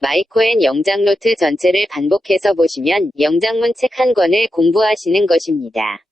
마이코엔 영장노트 전체를 반복해서 보시면 영장문 책 한 권을 공부하시는 것입니다.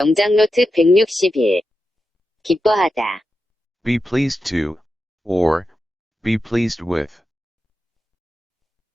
영장노트 161. 기뻐하다. Be pleased to, or, be pleased with.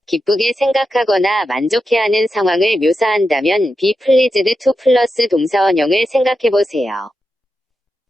기쁘게 생각하거나 만족해하는 상황을 묘사한다면 be pleased to 플러스 동사원형을 생각해보세요.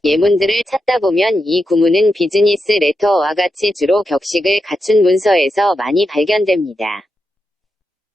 예문들을 찾다 보면 이 구문은 비즈니스 레터와 같이 주로 격식을 갖춘 문서에서 많이 발견됩니다.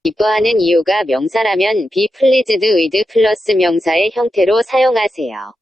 기뻐하는 이유가 명사라면 be pleased with 플러스 명사의 형태로 사용하세요.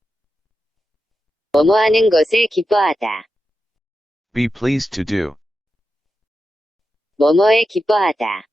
뭐뭐 하는 것을 기뻐하다. Be pleased to do. 뭐뭐에 기뻐하다.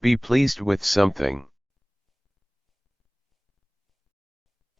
Be pleased with something.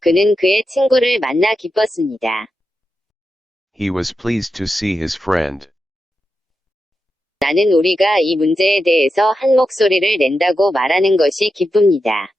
그는 그의 친구를 만나 기뻤습니다. He was pleased to see his friend. 나는 우리가 이 문제에 대해서 한 목소리를 낸다고 말하는 것이 기쁩니다.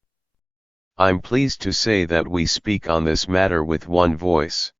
I'm pleased to say that we speak on this matter with one voice.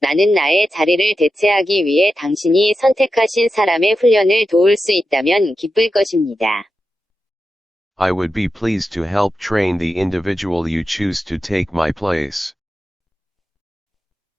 나는 나의 자리를 대체하기 위해 당신이 선택하신 사람의 훈련을 도울 수 있다면 기쁠 것입니다. I would be pleased to help train the individual you choose to take my place.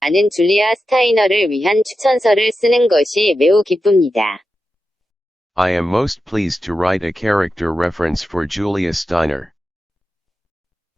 나는 줄리아 스타이너를 위한 추천서를 쓰는 것이 매우 기쁩니다. I am most pleased to write a character reference for Julia Steiner.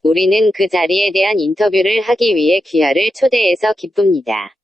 우리는 그 자리에 대한 인터뷰를 하기 위해 귀하를 초대해서 기쁩니다.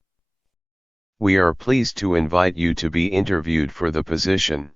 We are pleased to invite you to be interviewed for the position.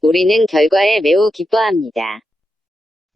우리는 결과에 매우 기뻐합니다.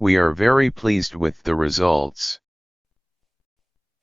We are very pleased with the results.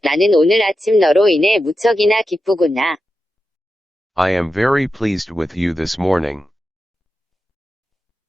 나는 오늘 아침 너로 인해 무척이나 기쁘구나. I am very pleased with you this morning.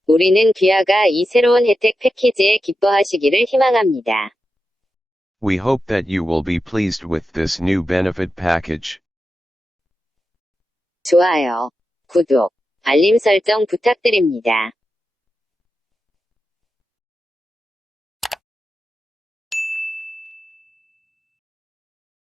우리는 귀하가 이 새로운 혜택 패키지에 기뻐하시기를 희망합니다. We hope that you will be pleased with this new benefit package. 좋아요. 구독, 알림 설정 부탁드립니다.